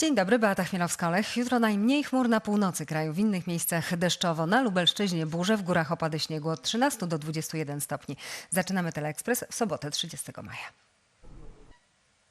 Dzień dobry, Beata Chmielowska-Olech. Jutro najmniej chmur na północy kraju, w innych miejscach deszczowo. Na Lubelszczyźnie burze, w górach opady śniegu od 13 do 21 stopni. Zaczynamy Teleekspres w sobotę 30 maja.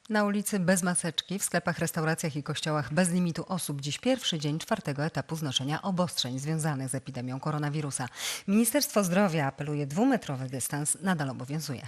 Na ulicy bez maseczki, w sklepach, restauracjach i kościołach bez limitu osób. Dziś pierwszy dzień czwartego etapu znoszenia obostrzeń związanych z epidemią koronawirusa. Ministerstwo Zdrowia apeluje, dwumetrowy dystans nadal obowiązuje.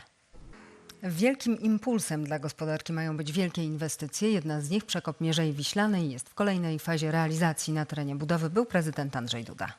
Wielkim impulsem dla gospodarki mają być wielkie inwestycje. Jedna z nich, przekop Mierzei Wiślanej, jest w kolejnej fazie realizacji. Na terenie budowy był prezydent Andrzej Duda.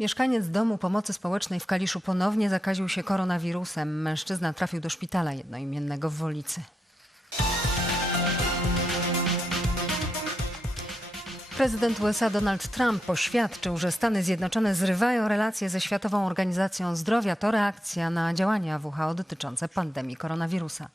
Mieszkaniec Domu Pomocy Społecznej w Kaliszu ponownie zakaził się koronawirusem. Mężczyzna trafił do szpitala jednoimiennego w Wolicy. Prezydent USA Donald Trump poświadczył, że Stany Zjednoczone zrywają relacje ze Światową Organizacją Zdrowia. To reakcja na działania WHO dotyczące pandemii koronawirusa.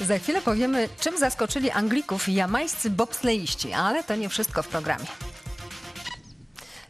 Za chwilę powiemy, czym zaskoczyli Anglików jamańscy bobsleiści, ale to nie wszystko w programie.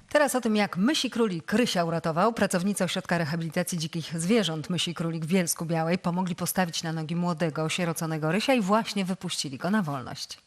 Teraz o tym, jak Mysi Królik Krysia uratował. Pracownicy Ośrodka Rehabilitacji Dzikich Zwierząt Mysi Królik w Bielsku Białej pomogli postawić na nogi młodego, osieroconego Rysia i właśnie wypuścili go na wolność.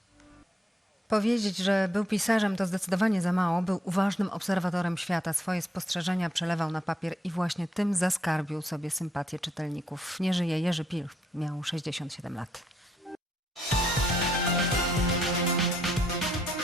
Powiedzieć, że był pisarzem to zdecydowanie za mało. Był uważnym obserwatorem świata. Swoje spostrzeżenia przelewał na papier i właśnie tym zaskarbił sobie sympatię czytelników. Nie żyje Jerzy Pil. Miał 67 lat.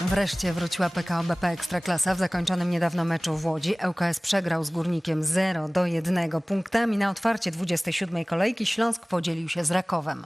Wreszcie wróciła PKO BP Ekstraklasa w zakończonym niedawno meczu w Łodzi. ŁKS przegrał z Górnikiem 0 do 1 punktami. Na otwarcie 27 kolejki Śląsk podzielił się z Rakowem.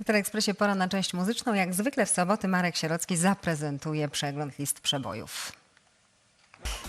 W Teleekspresie pora na część muzyczną. Jak zwykle w soboty Marek Sierocki zaprezentuje przegląd list przebojów.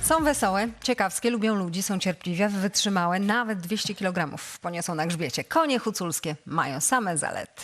Są wesołe, ciekawskie, lubią ludzi, są cierpliwe, wytrzymałe, nawet 200 kg poniosą na grzbiecie. Konie huculskie mają same zalety.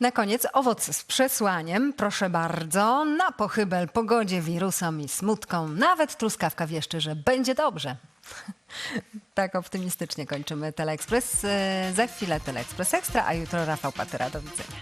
Na koniec owoc z przesłaniem, proszę bardzo, na pochybel pogodzie, wirusom i smutkom. Nawet truskawka wieszczy, że będzie dobrze. Tak optymistycznie kończymy Teleekspres. E, Za chwilę Teleekspres Ekstra, a jutro Rafał Patyra. Do widzenia.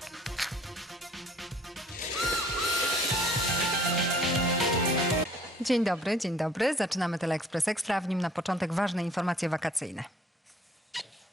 Dzień dobry, dzień dobry. Zaczynamy Teleekspres Ekstra, w nim na początek ważne informacje wakacyjne.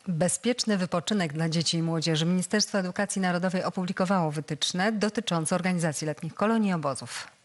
Bezpieczny wypoczynek dla dzieci i młodzieży. Ministerstwo Edukacji Narodowej opublikowało wytyczne dotyczące organizacji letnich kolonii i obozów.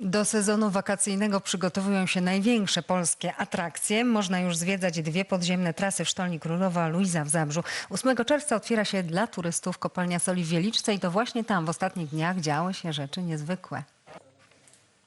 Do sezonu wakacyjnego przygotowują się największe polskie atrakcje. Można już zwiedzać dwie podziemne trasy w Sztolni Królowa Luiza w Zabrzu. 8 czerwca otwiera się dla turystów kopalnia soli w Wieliczce i to właśnie tam w ostatnich dniach działy się rzeczy niezwykłe.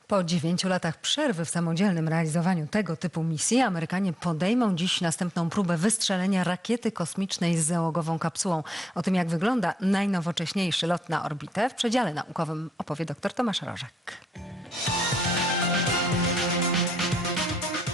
Po dziewięciu latach przerwy w samodzielnym realizowaniu tego typu misji Amerykanie podejmą dziś następną próbę wystrzelenia rakiety kosmicznej z załogową kapsułą. O tym, jak wygląda najnowocześniejszy lot na orbitę w przedziale naukowym opowie dr Tomasz Rożek.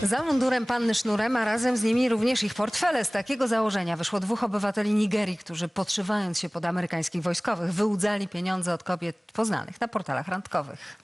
Za mundurem panny sznurem, a razem z nimi również ich portfele. Z takiego założenia wyszło dwóch obywateli Nigerii, którzy podszywając się pod amerykańskich wojskowych, wyłudzali pieniądze od kobiet poznanych na portalach randkowych.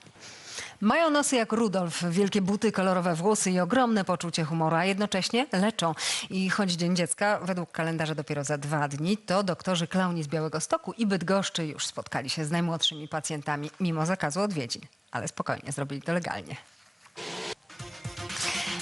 Mają nosy jak Rudolf, wielkie buty, kolorowe włosy i ogromne poczucie humoru, a jednocześnie leczą. I choć Dzień Dziecka według kalendarza dopiero za dwa dni, to doktorzy klauni z Białego Stoku i Bydgoszczy już spotkali się z najmłodszymi pacjentami mimo zakazu odwiedzin. Ale spokojnie, zrobili to legalnie.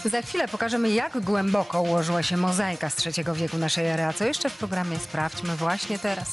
Za chwilę pokażemy, jak głęboko ułożyła się mozaika z trzeciego wieku naszej ery. A co jeszcze w programie sprawdźmy właśnie teraz.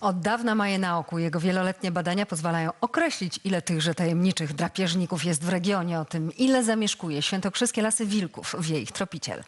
Od dawna ma je na oku. Jego wieloletnie badania pozwalają określić, ile tychże tajemniczych drapieżników jest w regionie, o tym, ile zamieszkuje świętokrzyskie lasy wilków, wie ich tropiciel.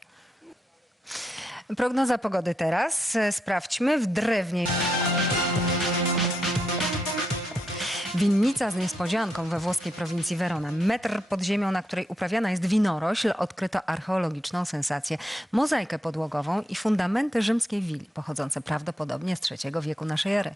Prognoza pogody teraz. E, Sprawdźmy w drewnie. Winnica z niespodzianką we włoskiej prowincji Verona. Metr pod ziemią, na której uprawiana jest winorośl, odkryto archeologiczną sensację. Mozaikę podłogową i fundamenty rzymskiej willi, pochodzące prawdopodobnie z III wieku naszej ery.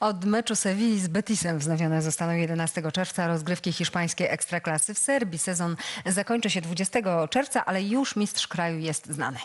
Od meczu Sewilli z Betisem wznowione zostaną 11 czerwca rozgrywki hiszpańskiej Ekstraklasy w Serbii. Sezon zakończy się 20 czerwca, ale już mistrz kraju jest znany.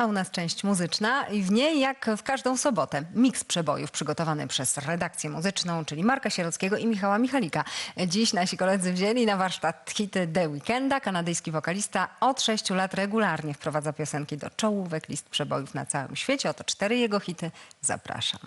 A u nas część muzyczna i w niej, jak w każdą sobotę, miks przebojów przygotowany przez redakcję muzyczną, czyli Marka Sierockiego i Michała Michalika. Dziś nasi koledzy wzięli na warsztat hity The Weekenda. Kanadyjski wokalista od sześciu lat regularnie wprowadza piosenki do czołówek list przebojów na całym świecie. Oto cztery jego hity. Zapraszam.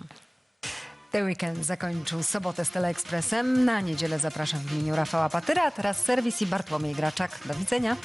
The Weekend zakończył sobotę z Teleekspresem. Na niedzielę zapraszam w imieniu Rafała Patyra, teraz serwis i Bartłomiej Graczak. Do widzenia.